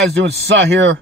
guys doing Sut here.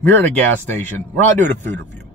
I'm here at a gas station. We're not doing a food review.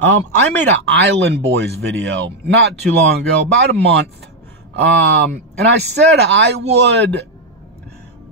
Um, I made an Island Boys video not too long ago, about a month. Um, and I said I would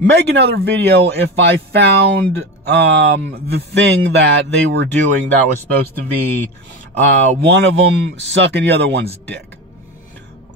make another video if I found um, the thing that they were doing that was supposed to be uh, one of them sucking the other one's dick.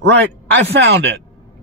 Right, I found it.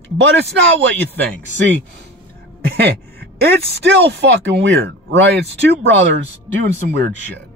But it's not what you think. See, it's still fucking weird, right? It's two brothers doing some weird shit.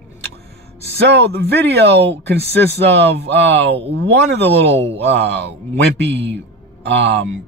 So the video consists of uh, one of the little uh, wimpy um,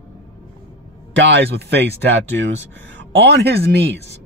guys with face tattoos on his knees.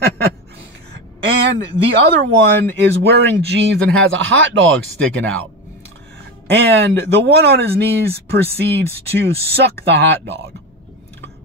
and the other one is wearing jeans and has a hot dog sticking out. And the one on his knees proceeds to suck the hot dog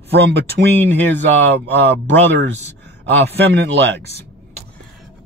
from between his uh, uh, brother's uh, feminine legs.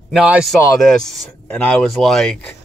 Now, I saw this and I was like,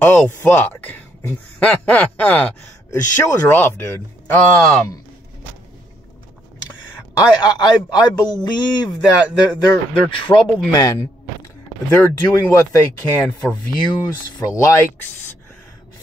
oh, fuck. Shit was rough, dude. Um, I, I, I believe that they're, they're, they're troubled men. They're doing what they can for views, for likes,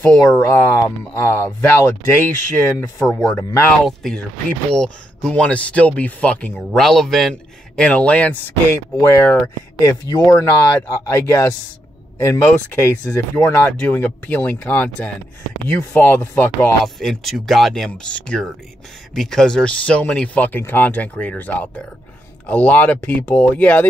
for um, uh, validation, for word of mouth. These are people who want to still be fucking relevant in a landscape where if you're not, I guess, in most cases, if you're not doing appealing content, you fall the fuck off into goddamn obscurity because there's so many fucking content creators out there. A lot of people, yeah, they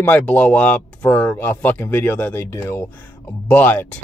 might blow up for a fucking video that they do, but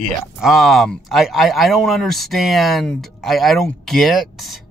yeah. Um, I, I, I don't understand. I, I don't get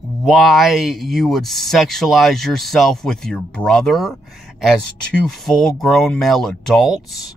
why you would sexualize yourself with your brother as two full grown male adults.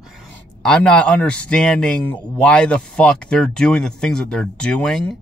I'm not understanding why the fuck they're doing the things that they're doing.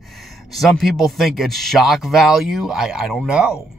Some people think it's shock value. I, I don't know.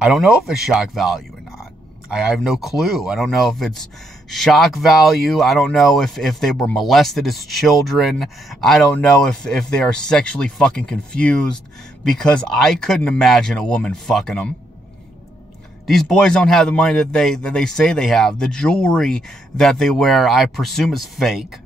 I don't know if it's shock value or not. I have no clue. I don't know if it's shock value. I don't know if, if they were molested as children. I don't know if, if they are sexually fucking confused because I couldn't imagine a woman fucking them. These boys don't have the money that they that they say they have. The jewelry that they wear, I presume, is fake.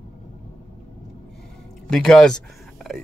Because uh,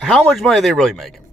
how much money are they really making?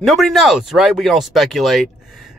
Nobody knows, right? We can all speculate.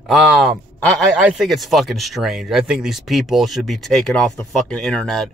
Um, I, I think it's fucking strange. I think these people should be taken off the fucking internet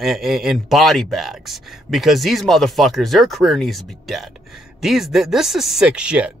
in body bags because these motherfuckers, their career needs to be dead. These, this is sick shit.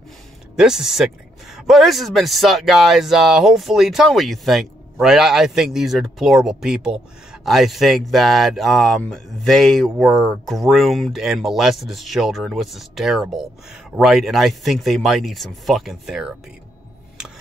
This is sickening. But this has been Sut, guys. Uh, hopefully, tell me what you think. Right? I, I think these are deplorable people. I think that um, they were groomed and molested as children, which is terrible, right? And I think they might need some fucking therapy.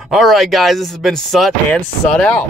All right, guys, this has been Sut and Sut out.